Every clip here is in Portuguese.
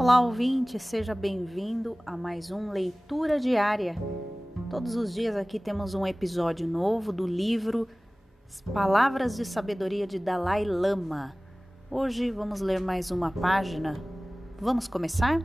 Olá, ouvinte, seja bem-vindo a mais um Leitura Diária. Todos os dias aqui temos um episódio novo do livro Palavras de Sabedoria de Dalai Lama. Hoje vamos ler mais uma página. Vamos começar?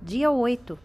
Dia 8.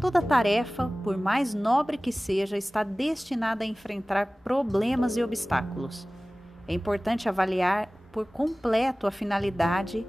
Toda tarefa, por mais nobre que seja, está destinada a enfrentar problemas e obstáculos. É importante avaliar por completo a finalidade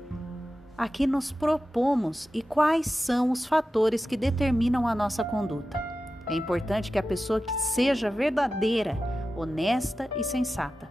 a que nos propomos e quais são os fatores que determinam a nossa conduta. É importante que a pessoa seja verdadeira, honesta e sensata.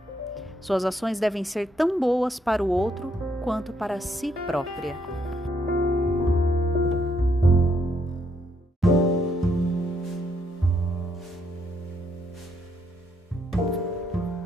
Suas ações devem ser tão boas para o outro quanto para si própria.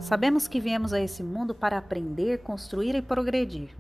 Sabemos que viemos a esse mundo para aprender, construir e progredir.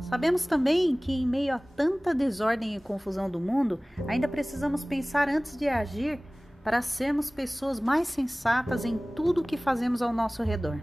Sabemos também que, em meio a tanta desordem e confusão do mundo, ainda precisamos pensar antes de agir para sermos pessoas mais sensatas em tudo o que fazemos ao nosso redor.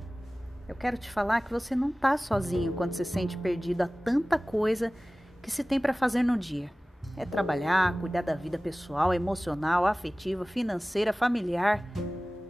Eu quero te falar que você não está sozinho quando se sente perdido a tanta coisa que se tem para fazer no dia. É trabalhar, cuidar da vida pessoal, emocional, afetiva, financeira, familiar.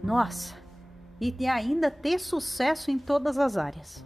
Nossa! E ainda ter sucesso em todas as áreas.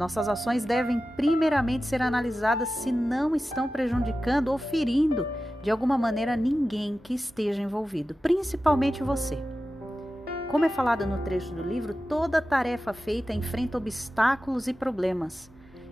Nossas ações devem primeiramente ser analisadas se não estão prejudicando ou ferindo de alguma maneira ninguém que esteja envolvido, principalmente você. Como é falado no trecho do livro, toda tarefa feita enfrenta obstáculos e problemas.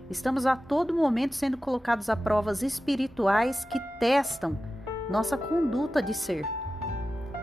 Estamos a todo momento sendo colocados a provas espirituais que testam nossa conduta de ser,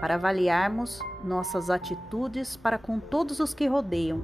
para avaliarmos nossas atitudes para com todos os que rodeiam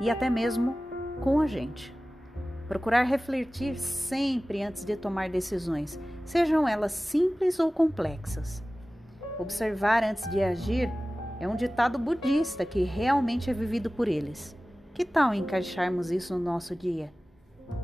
e até mesmo com a gente. Procurar refletir sempre antes de tomar decisões, sejam elas simples ou complexas. Observar antes de agir é um ditado budista que realmente é vivido por eles. Que tal encaixarmos isso no nosso dia?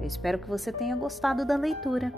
Eu espero que você tenha gostado da leitura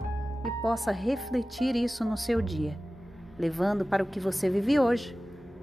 e possa refletir isso no seu dia, levando para o que você vive hoje,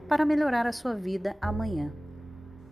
para melhorar a sua vida amanhã.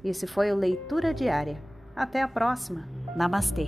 Esse foi o Leitura Diária. Até a próxima. Namastê.